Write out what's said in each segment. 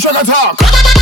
Shaka talk.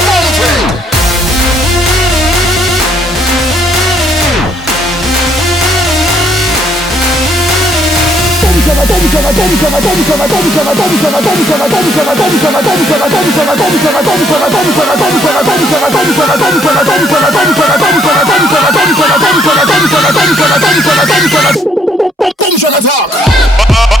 Attention attack!